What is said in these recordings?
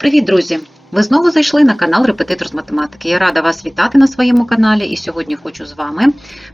Привіт, друзі! Ви знову зайшли на канал Репетитор з математики. Я рада вас вітати на своєму каналі, і сьогодні хочу з вами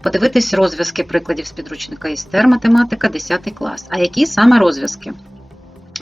подивитись розв'язки прикладів з підручника Істер математика 10 клас. А які саме розв'язки?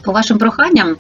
По вашим проханням,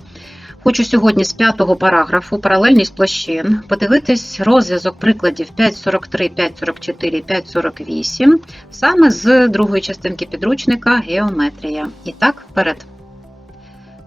хочу сьогодні з п'ятого параграфу паралельність площин подивитись розв'язок прикладів 5.43, 5.44, 5.48 саме з другої частинки підручника Геометрія. І так, вперед.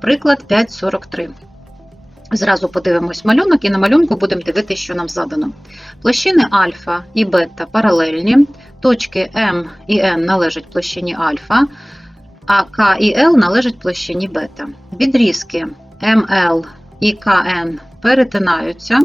Приклад 5.43. Зразу подивимось малюнок і на малюнку будемо дивитися, що нам задано. Площини альфа і бета паралельні, точки М і N належать площині альфа, а К і Л належать площині бета. Відрізки МЛ і КН перетинаються.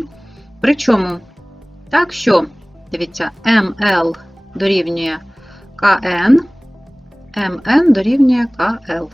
Причому так, що, дивіться, МЛ дорівнює КН, МН дорівнює КЛ.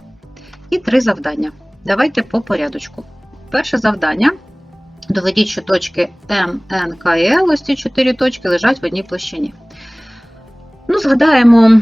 І три завдання. Давайте по порядочку. Перше завдання. Доведіть, що точки М, Н, К і Л, ось ці чотири точки лежать в одній площині. Ну, згадаємо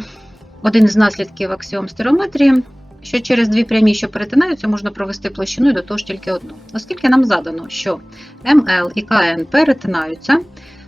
один із наслідків аксіом стереометрії, що через дві прямі, що перетинаються, можна провести площину і до того ж тільки одну. Оскільки нам задано, що МЛ і КН перетинаються,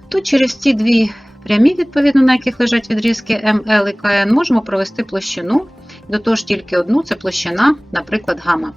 то через ці дві прямі, відповідно, на яких лежать відрізки МЛ і КН, можемо провести площину, до того ж тільки одну це площина, наприклад, гама.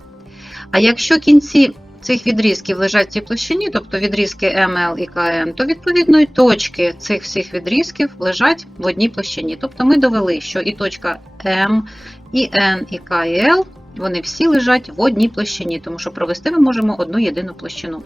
А якщо кінці цих відрізків лежать в цій площині, тобто відрізки МЛ і КН, то відповідно і точки цих всіх відрізків лежать в одній площині. Тобто ми довели, що і точка М, і N, і К, і Л, вони всі лежать в одній площині, тому що провести ми можемо одну єдину площину.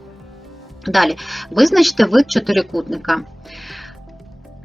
Далі, визначте вид чотирикутника.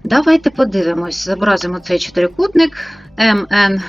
Давайте подивимось, зобразимо цей чотирикутник МН,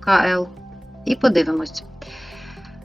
КЛ і подивимось.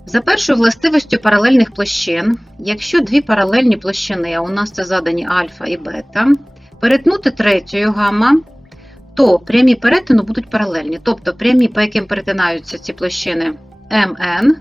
За першою властивістю паралельних площин, якщо дві паралельні площини, а у нас це задані альфа і бета, перетнути третьою гамма, то прямі перетину будуть паралельні. Тобто прямі, по яким перетинаються ці площини МН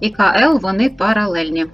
і КЛ, вони паралельні.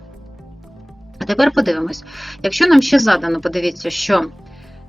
А тепер подивимось. Якщо нам ще задано, подивіться, що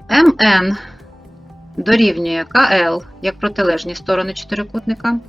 МН дорівнює КЛ як протилежні сторони чотирикутника,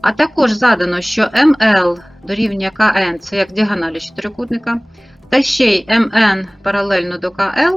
а також задано, що МЛ дорівнює КН, це як діагоналі чотирикутника, та ще й МН паралельно до КЛ,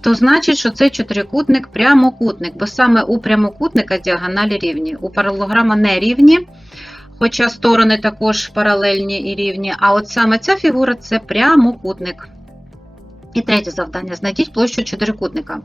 то значить, що цей чотирикутник прямокутник, бо саме у прямокутника діагоналі рівні. У паралелограма не рівні, хоча сторони також паралельні і рівні. А от саме ця фігура це прямокутник. І третє завдання: знайдіть площу чотирикутника.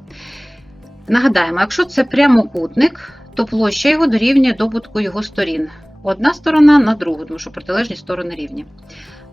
Нагадаємо, якщо це прямокутник, то площа його дорівнює добутку його сторін. Одна сторона на другу, тому що протилежні сторони рівні.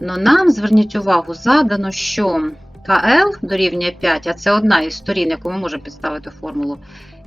Но нам, зверніть увагу, задано, що КЛ дорівнює 5, а це одна із сторін, яку ми можемо підставити формулу.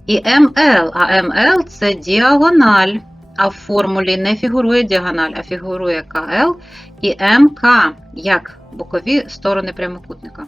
І МЛ, а МЛ це діагональ. А в формулі не фігурує діагональ, а фігурує КЛ і МК як бокові сторони прямокутника.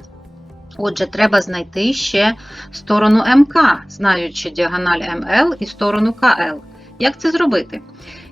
Отже, треба знайти ще сторону МК, знаючи діагональ МЛ і сторону КЛ. Як це зробити?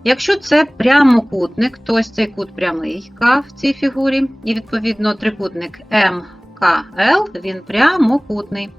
Якщо це прямокутник, то ось цей кут прямий К в цій фігурі, і відповідно трикутник МКЛ, він прямокутний.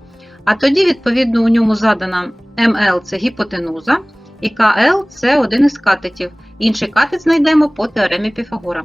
А тоді, відповідно, у ньому задана МЛ це гіпотенуза, і КЛ це один із катетів. Інший катет знайдемо по теоремі Піфагора.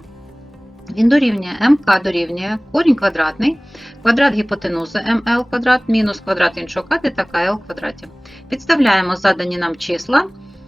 Він дорівнює МК дорівнює корінь квадратний, квадрат гіпотенузи МЛ квадрат мінус квадрат іншого катета КЛ квадраті. Підставляємо задані нам числа.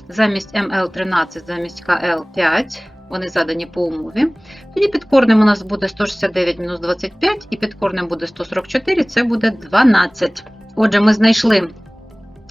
Замість МЛ 13, замість КЛ 5, вони задані по умові. Тоді під корнем у нас буде 169 мінус 25, і під корнем буде 144, це буде 12. Отже, ми знайшли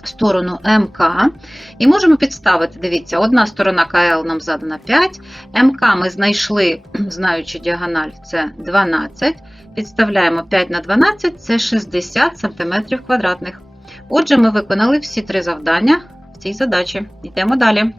сторону МК і можемо підставити, дивіться, одна сторона КЛ нам задана 5, МК ми знайшли, знаючи діагональ, це 12. Підставляємо 5 на 12, це 60 см квадратних. Отже, ми виконали всі три завдання в цій задачі. Йдемо далі.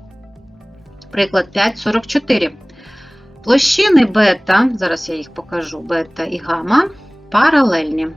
Приклад 5,44. Площини бета, зараз я їх покажу, бета і гамма, паралельні.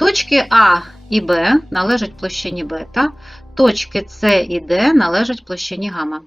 Точки А і Б належать площині бета, точки С і Д належать площині гамма.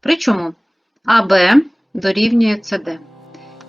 Причому АБ дорівнює СД.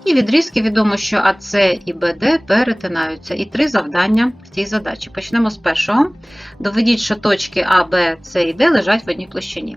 І відрізки відомо, що АС і БД перетинаються. І три завдання в цій задачі. Почнемо з першого. Доведіть, що точки А, Б, С і Д лежать в одній площині.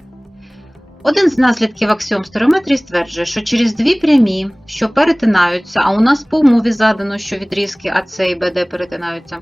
Один з наслідків аксіом стереометрії стверджує, що через дві прямі, що перетинаються, а у нас по умові задано, що відрізки АС і БД перетинаються,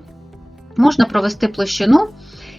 можна провести площину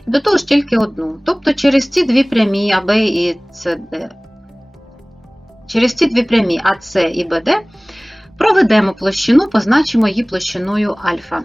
до того ж тільки одну. Тобто через ці дві прямі АБ і СД. Через ці дві прямі АС і БД проведемо площину, позначимо її площиною альфа.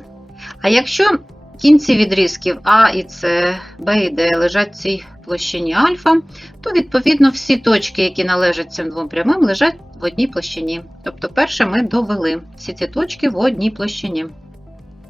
А якщо кінці відрізків А і С, Б і Д лежать в цій площині альфа, то відповідно всі точки, які належать цим двом прямим, лежать в одній площині. Тобто, перше ми довели всі ці точки в одній площині.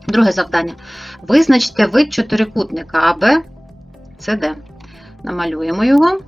Друге завдання. Визначте вид чотирикутника АБ, СД. Намалюємо його.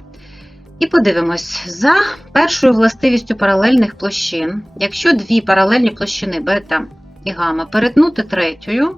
І подивимось, за першою властивістю паралельних площин, якщо дві паралельні площини бета і гамма перетнути третьою,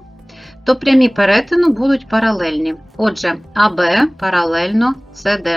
то прямі перетину будуть паралельні. Отже, АБ паралельно СД.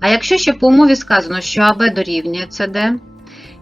А якщо ще по умові сказано, що АБ дорівнює СД,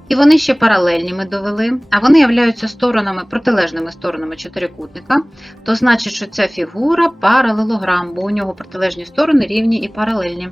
і вони ще паралельні ми довели, а вони являються сторонами, протилежними сторонами чотирикутника, то значить, що ця фігура паралелограм, бо у нього протилежні сторони рівні і паралельні.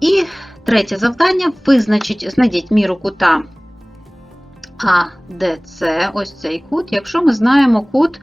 І третє завдання визначить, знайдіть міру кута АДЦ, ось цей кут, якщо ми знаємо кут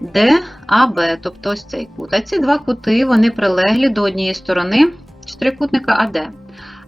ДАБ, тобто ось цей кут. А ці два кути вони прилеглі до однієї сторони чотирикутника АД.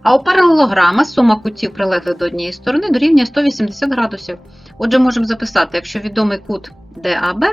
А у паралелограма сума кутів прилеглих до однієї сторони дорівнює 180 градусів. Отже, можемо записати, якщо відомий кут ДАБ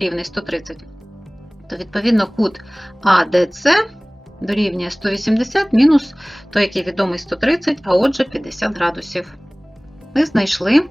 рівний 130, то відповідно кут АДЦ дорівнює 180 мінус той, який відомий 130, а отже 50 градусів. Ми знайшли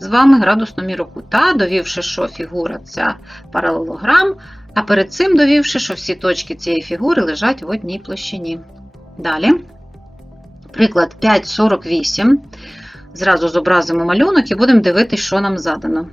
з вами градусну міру кута, довівши, що фігура ця паралелограм, а перед цим довівши, що всі точки цієї фігури лежать в одній площині. Далі, приклад 5,48. Зразу зобразимо малюнок і будемо дивитися, що нам задано.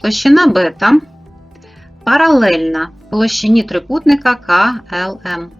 Площина бета паралельна площині трикутника КЛМ.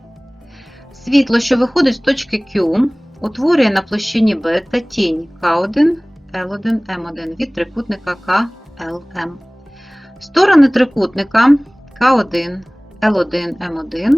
Світло, що виходить з точки Q, утворює на площині бета тінь К1, L1, M1 від трикутника KLM. Сторони трикутника К1, L1, M1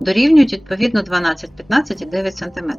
дорівнюють відповідно 12, 15 і 9 см.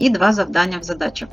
І два завдання в задачі.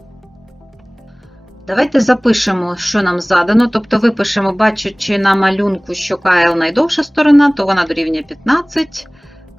Давайте запишемо, що нам задано. Тобто випишемо, бачачи на малюнку, що КЛ найдовша сторона, то вона дорівнює 15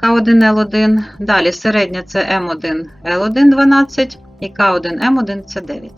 К1Л1. Далі середня це М1, Л1 12 і К1М1 це 9.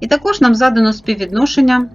І також нам задано співвідношення.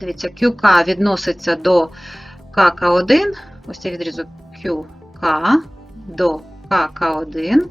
Дивіться, QK відноситься до КК1, ось цей відрізок QK до КК1,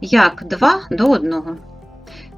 як 2 до 1.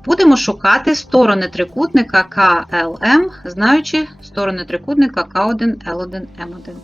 Будемо шукати сторони трикутника КЛМ, знаючи сторони трикутника К1, Л1, М1.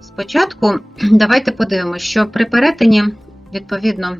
Спочатку давайте подивимося, що при перетині, відповідно,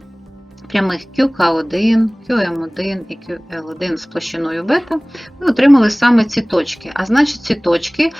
прямих QK1, QM1 і QL1 з площиною бета, ми отримали саме ці точки. А значить, ці точки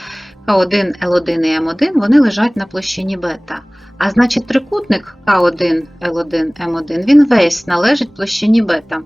К1, L1 і М1 вони лежать на площині бета. А значить, трикутник К1, L1, М1 він весь належить площині бета.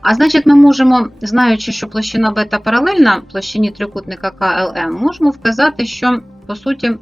А значить, ми можемо, знаючи, що площина бета паралельна площині трикутника КЛМ, можемо вказати, що, по суті,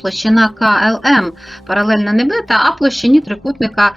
площина КЛМ паралельна не бета, а площині трикутника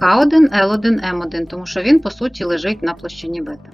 К1, Л1, М1, тому що він, по суті, лежить на площині бета.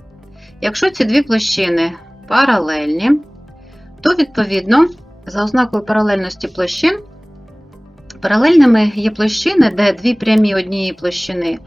Якщо ці дві площини паралельні, то, відповідно, за ознакою паралельності площин, паралельними є площини, де дві прямі однієї площини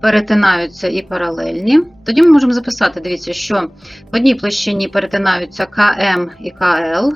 перетинаються і паралельні. Тоді ми можемо записати, дивіться, що в одній площині перетинаються КМ і КЛ,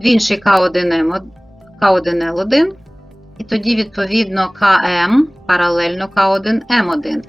в іншій К1М, К1Л1, і тоді, відповідно, КМ паралельно К1М1,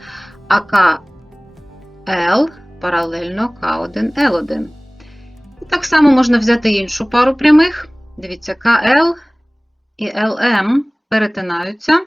а КЛ паралельно К1Л1. Так само можна взяти іншу пару прямих. Дивіться, КЛ і ЛМ перетинаються.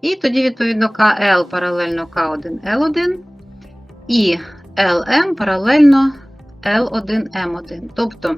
І тоді, відповідно, КЛ паралельно К1Л1 і ЛМ паралельно Л1М1. Тобто,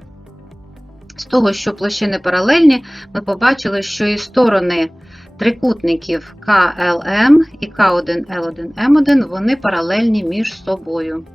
з того, що площини паралельні, ми побачили, що і сторони трикутників КЛМ і К1Л1М1 вони паралельні між собою.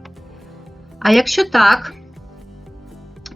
А якщо так,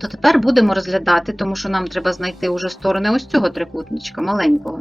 То тепер будемо розглядати, тому що нам треба знайти уже сторони ось цього трикутничка маленького.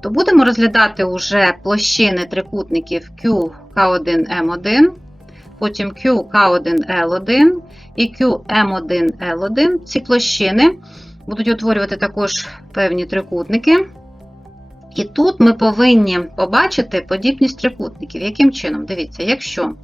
То будемо розглядати уже площини трикутників QK1M1, потім QK1L1 і QM1L1. Ці площини будуть утворювати також певні трикутники. І тут ми повинні побачити подібність трикутників. Яким чином? Дивіться, якщо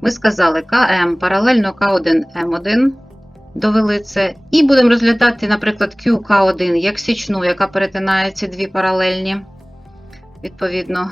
ми сказали КМ паралельно К1М1, довели це, і будемо розглядати, наприклад, QK1 як січну, яка перетинає ці дві паралельні, відповідно,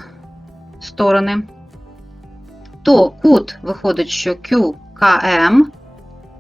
сторони, то кут виходить, що QKM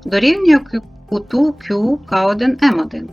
дорівнює куту QK1M1.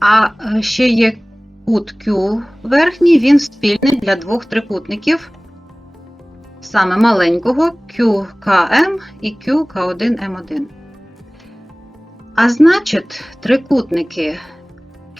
А е, ще є кут Q верхній, він спільний для двох трикутників, саме маленького QKM і QK1M1. А значить, трикутники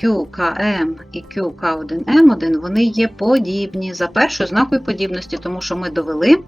QKM і QK1M1 вони є подібні за першою знакою подібності, тому що ми довели,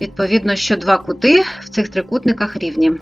відповідно, що два кути в цих трикутниках рівні.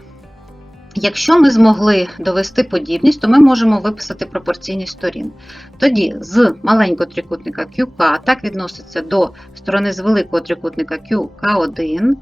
Якщо ми змогли довести подібність, то ми можемо виписати пропорційність сторін. Тоді з маленького трикутника QK так відноситься до сторони з великого трикутника QK1,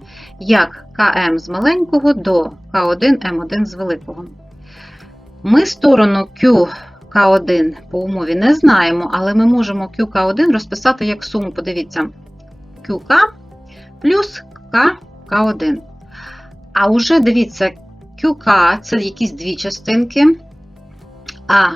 як КМ з маленького до К1М1 з великого. Ми сторону QK1 по умові не знаємо, але ми можемо QK1 розписати як суму, подивіться, QK плюс KK1. А уже дивіться, QK це якісь дві частинки, а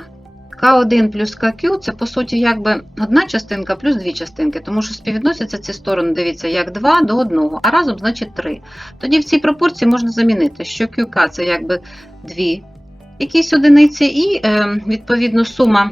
К1 плюс КQ це, по суті, якби одна частинка плюс дві частинки, тому що співвідносяться ці сторони, дивіться, як 2 до 1, а разом, значить, 3. Тоді в цій пропорції можна замінити, що QK це якби дві якісь одиниці, і, е, відповідно, сума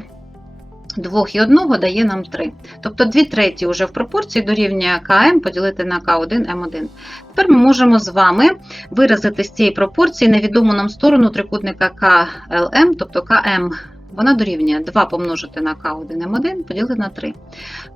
2 і 1 дає нам 3. Тобто 2 треті вже в пропорції дорівнює КМ поділити на К1М1. Тепер ми можемо з вами виразити з цієї пропорції невідому нам сторону трикутника КЛМ, тобто КМ. Вона дорівнює 2 помножити на К1М1 поділити на 3.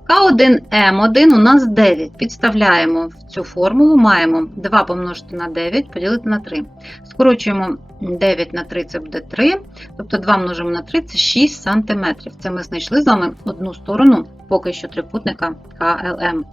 К1М1 у нас 9. Підставляємо в цю формулу, маємо 2 помножити на 9 поділити на 3. Скорочуємо 9 на 3 це буде 3, тобто 2 множимо на 3 це 6 см. Це ми знайшли з вами одну сторону поки що трикутника КЛМ.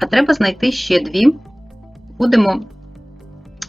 А треба знайти ще дві. Будемо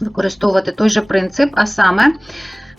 використовувати той же принцип, а саме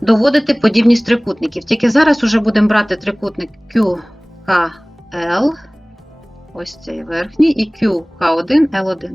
доводити подібність трикутників. Тільки зараз вже будемо брати трикутник QKL, ось цей верхній, і QK1, L1.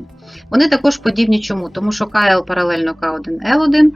Вони також подібні чому? Тому що KL паралельно K1, L1,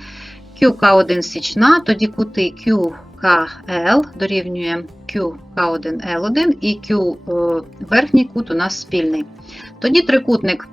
QK1 січна, тоді кути QKL дорівнює QK1, L1 і Q е, верхній кут у нас спільний. Тоді трикутник.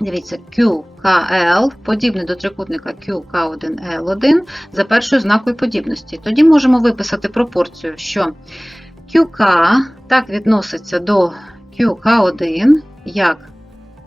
Дивіться, QKL подібний до трикутника QK1L1 за першою знакою подібності. Тоді можемо виписати пропорцію, що QK так відноситься до QK1, як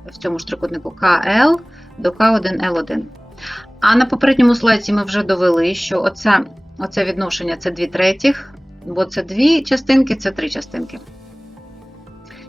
в цьому ж трикутнику KL до K1L1. А на попередньому слайді ми вже довели, що оце, оце відношення це 2 третіх, бо це дві частинки, це три частинки.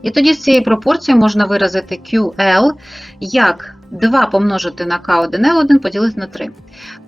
І тоді з цієї пропорції можна виразити QL як 2 помножити на К1Л1 поділити на 3.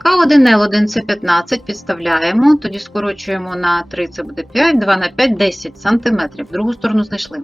К1Л1 це 15, підставляємо, тоді скорочуємо на 3, це буде 5, 2 на 5 10 см. Другу сторону знайшли.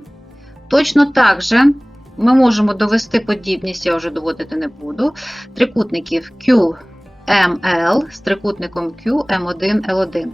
Точно так же ми можемо довести подібність, я вже доводити не буду, трикутників QML з трикутником QM1L1.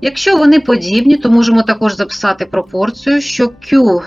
Якщо вони подібні, то можемо також записати пропорцію, що Q,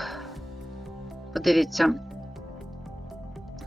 подивіться,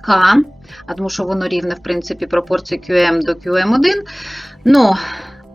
K, а тому що воно рівне, в принципі, пропорції QM до QM1. Ну,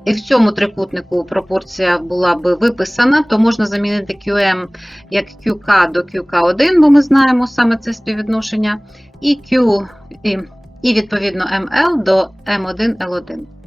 і в цьому трикутнику пропорція була би виписана, то можна замінити QM як QK до QK1, бо ми знаємо саме це співвідношення, і Q, і, і відповідно ML до M1L1.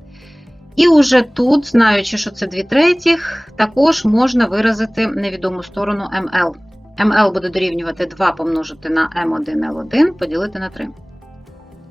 І уже тут, знаючи, що це 2 третіх, також можна виразити невідому сторону ML. ML буде дорівнювати 2 помножити на M1L1 поділити на 3.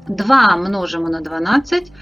2 множимо на 12,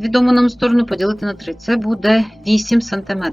відому нам сторону поділити на 3. Це буде 8 см.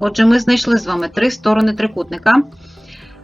Отже, ми знайшли з вами три сторони трикутника.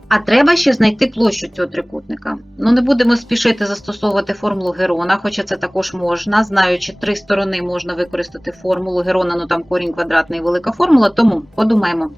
А треба ще знайти площу цього трикутника. Ну, не будемо спішити застосовувати формулу Герона, хоча це також можна. Знаючи три сторони, можна використати формулу Герона, ну там корінь квадратний велика формула, тому подумаємо.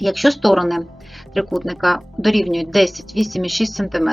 Якщо сторони трикутника дорівнюють 10, 8 і 6 см,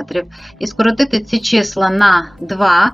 і скоротити ці числа на 2,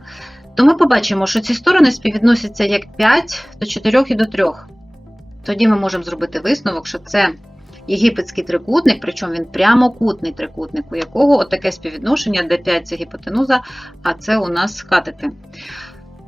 то ми побачимо, що ці сторони співвідносяться як 5 до 4 і до 3. Тоді ми можемо зробити висновок, що це єгипетський трикутник, причому він прямокутний трикутник, у якого отаке співвідношення, де 5 це гіпотенуза, а це у нас катети.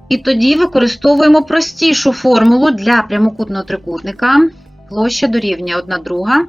І тоді використовуємо простішу формулу для прямокутного трикутника. Площа дорівнює 1 друга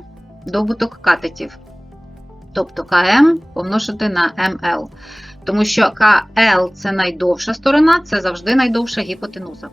добуток катетів. Тобто КМ помножити на МЛ. Тому що КЛ це найдовша сторона, це завжди найдовша гіпотенуза.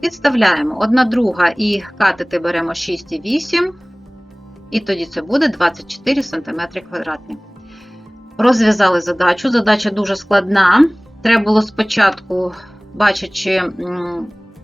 Підставляємо 1 друга і катети беремо 6 і тоді це буде 24 см квадратні. Розв'язали задачу. Задача дуже складна. Треба було спочатку, бачачи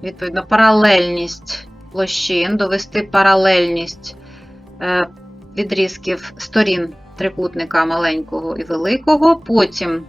відповідно, паралельність площин, довести паралельність е, відрізків сторін трикутника маленького і великого. Потім,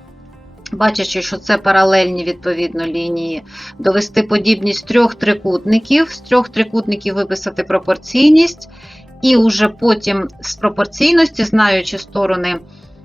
бачачи, що це паралельні відповідно лінії, довести подібність трьох трикутників, з трьох трикутників виписати пропорційність, і вже потім з пропорційності, знаючи сторони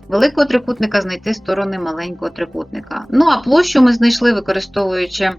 великого трикутника, знайти сторони маленького трикутника. Ну, а площу ми знайшли, використовуючи е,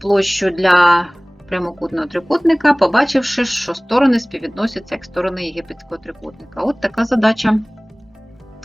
площу для прямокутного трикутника, побачивши, що сторони співвідносяться як сторони єгипетського трикутника. От така задача.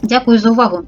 Дякую за увагу.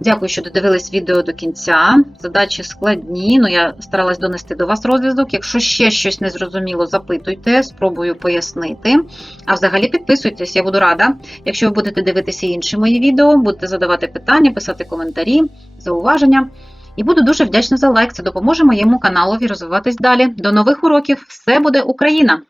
Дякую, що додивились відео до кінця. Задачі складні, ну я старалась донести до вас розв'язок. Якщо ще щось незрозуміло, запитуйте, спробую пояснити. А взагалі підписуйтесь, я буду рада. Якщо ви будете дивитися інші мої відео, будете задавати питання, писати коментарі, зауваження. І буду дуже вдячна за лайк. Це допоможе моєму каналові розвиватись далі. До нових уроків! Все буде Україна!